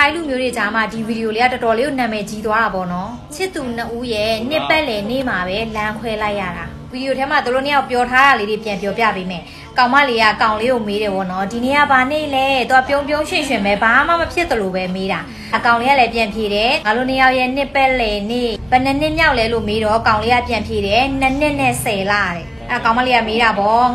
ထိုင်းလူမျိုးတွေကြားမှာဒီဗီဒီယိုလေးကတော်တော်လေးကိုနာမည်ကြီးသွားတာပေါ့နော်ချစ်သူနှစ်ဦးရဲ့နှစ်ပတ်လည်နေ့မှာပဲလမ်းခွဲလိုက်ရတာဗီဒီယိုထဲမှာသူတို့နှစ်ယောက်ပြောထားတာလေးတွေပြန်ပြောပြပေးမယ်ကောင်မလေးကကောင်လေးကိုမေးတယ်ပေါ့နော်ဒီနေ့ကဘာနေ့လဲသူကပြုံးပြုံးရွှင်ရွှင်ပဲဘာမှမဖြစ်သလိုပဲမေးတာအကောင်လေးကလည်းပြန်ဖြေတယ်ငါတို့နှစ်ယောက်ရဲ့နှစ်ပတ်လည်နေ့ဘယ်နှစ်နှစ်မြောက်လဲလို့မေးတော့ကောင်လေးကပြန်ဖြေတယ်နှစ်နှစ်နဲ့10လတဲ့ အဲကောင်မလေးကမေးတာဗော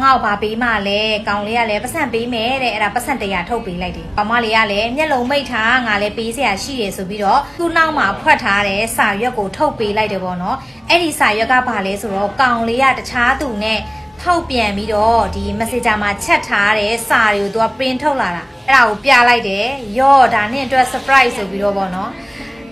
ငါ့ကိုဘာပေးမှလဲကောင်လေးကလည်းပတ်စံပေးမယ်တဲ့အဲ့ဒါပတ်စံတရာထုတ်ပေးလိုက်တယ်ကောင်မလေးကလည်းမျက်လုံးမိတ်ထားငါလည်းပေးစရာရှိတယ်ဆိုပြီးတော့သူ့နောက်မှာဖွက်ထားတဲ့စာရွက်ကိုထုတ်ပေးလိုက်တယ်ဗောနော်အဲ့ဒီစာရွက်ကဘာလဲဆိုတော့ကောင်လေးကတခြားသူနဲ့ထောက်ပြန်ပြီးတော့ဒီ messenger မှာချက်ထားတဲ့စာတွေကိုသူက print ထုတ်လာတာအဲ့ဒါကိုပြလိုက်တယ်ရော့ဒါနဲ့အတွက် surprise ဆိုပြီးတော့ဗောနော်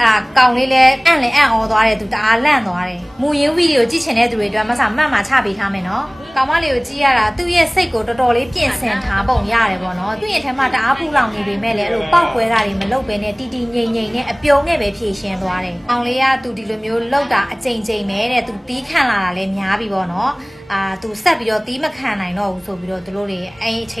အဲ့ဒါကောင်လေးလဲအံ့လဲအံ့ဩသွားတယ်သူတအားလန့်သွားတယ်မူရင်းဗီဒီယိုကြည့်ချင်တဲ့သူတွေအတွက်မဆာမှတ်မှချပေးထားမယ်နော်ကောင်မလေးကိုကြည့်ရတာသူ့ရဲ့စိတ်ကိုတော်တော်လေးပြင်ဆင်ထားပုံရတယ်ပေါ့နော်သူ့ရဲ့ထဲမှာတအားဖူလောင်နေပေမဲ့လည်းအဲ့လိုပောက်ကွဲတာတွေမလုပ်ဘဲနဲ့တီတီငိမ့်ငိမ့်နဲ့အပြုံးနဲ့ပဲဖြည့်ရှင်းသွားတယ်ကောင်လေးကသူဒီလိုမျိုးလောက်တာအကြိမ်ကြိမ်ပဲတဲ့သူတီးခံလာတာလည်းများပြီပေါ့နော် အာသူဆက်ပြီးတော့တီးမခံနိုင်တော့ဘူးဆိုပြီးတော့သူတို့တွေအဲ့ဒီအချိ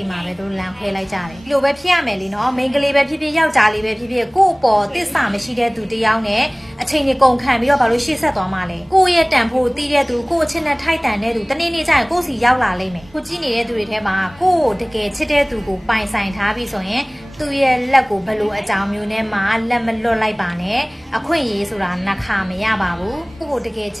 န်မှာပဲသူတို့လမ်းခွဲလိုက်ကြတယ်ဒီလိုပဲဖြစ်ရမယ်လीနော်မိန်းကလေးပဲဖြစ်ဖြစ်ယောက်ျားလေးပဲဖြစ်ဖြစ်ကိုယ့်အပေါ်တစ္ဆာမရှိတဲ့သူတစ်ယောက်နဲ့အချိန်ကြီးကုန်ခံပြီးတော့ဘာလို့ရှေ့ဆက်သွားမှလဲကိုယ့်ရဲ့တန်ဖို့တီးတဲ့သူကိုယ့်အချင်းနဲ့ထိုက်တန်တဲ့သူတနေ့နေ့ကျရင်ကိုယ့်စီရောက်လာလိမ့်မယ်ကိုကြည့်နေတဲ့သူတွေထဲမှာကိုယ့်ကိုတကယ်ချစ်တဲ့သူကိုပိုင်ဆိုင်ထားပြီဆိုရင် သူ့ရဲ့လက်ကိုဘယ်လိုအကြောင်းမျိုးနဲ့မှလက်မလွတ်လိုက်ပါနဲ့အခွင့်အရေးဆိုတာနှခါမရပါဘူးကိုယ့်ကိုတကယ်ချ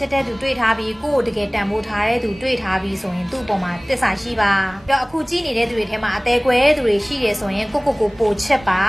စ်တဲ့သူတွေ့ထားပြီးကိုယ့်ကိုတကယ်တန်ဖိုးထားတဲ့သူတွေ့ထားပြီးဆိုရင်သူ့အပေါ်မှာတစ္ဆာရှိပါပြီးတော့အခုကြည့်နေတဲ့သူတွေထဲမှာအသေးကွဲသူတွေရှိတယ်ဆိုရင်ကိုကိုကိုပိုချစ်ပါ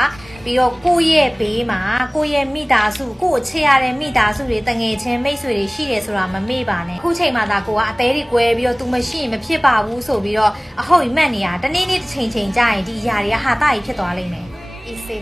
ပြီးတော့ကိုယ့်ရဲ့ဘေးမှာကိုယ့်ရဲ့မိသားစုကိုယ့်ကိုချစ်ရတဲ့မိသားစုတွေတငယ်ချင်းမိတ်ဆွေတွေရှိတယ်ဆိုတာမမေ့ပါနဲ့အခုချိန်မှာသာကိုကအသေးတွေကွဲပြီးတော့ तू မရှိရင်မဖြစ်ပါဘူးဆိုပြီးတော့အဟုတ်မှတ်နေရတနေ့နေ့တစ်ချိန်ချိန်ကြာရင်ဒီຢာတွေကဟာတာကြီးဖြစ်သွားလိမ့်မယ် easy